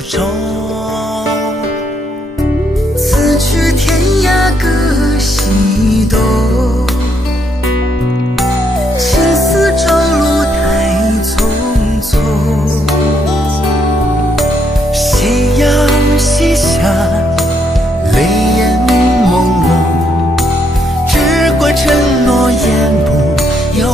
愁，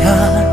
涯